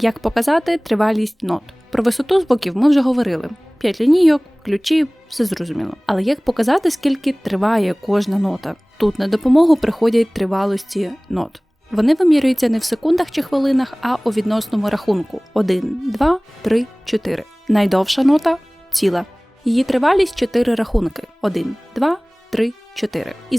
Як показати тривалість нот? Про висоту звуків ми вже говорили. П'ять лінійок, ключі, все зрозуміло. Але як показати, скільки триває кожна нота? Тут на допомогу приходять тривалості нот. Вони вимірюються не в секундах чи хвилинах, а у відносному рахунку: 1, 2, 3, 4. Найдовша нота ціла. Її тривалість 4 рахунки: 1, 2, 3, 4. І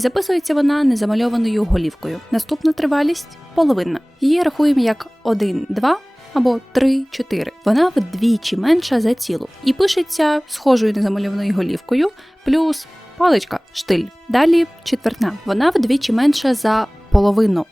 записується вона незамальованою голівкою. Наступна тривалість половинна. Її рахуємо як 1, 2 або 3, 4. Вона вдвічі менша за цілу. І пишеться схожою незамальованою голівкою, плюс паличка, штиль. Далі четвертна. Вона вдвічі менша за половину,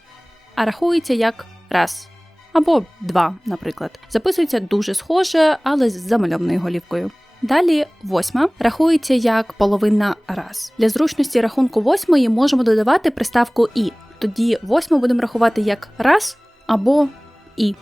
а рахується як раз. Або два, наприклад. Записується дуже схоже, але з замальованою голівкою. Далі восьма рахується як половина раз. Для зручності рахунку восьмої можемо додавати приставку і. Тоді восьму будемо рахувати як раз або і.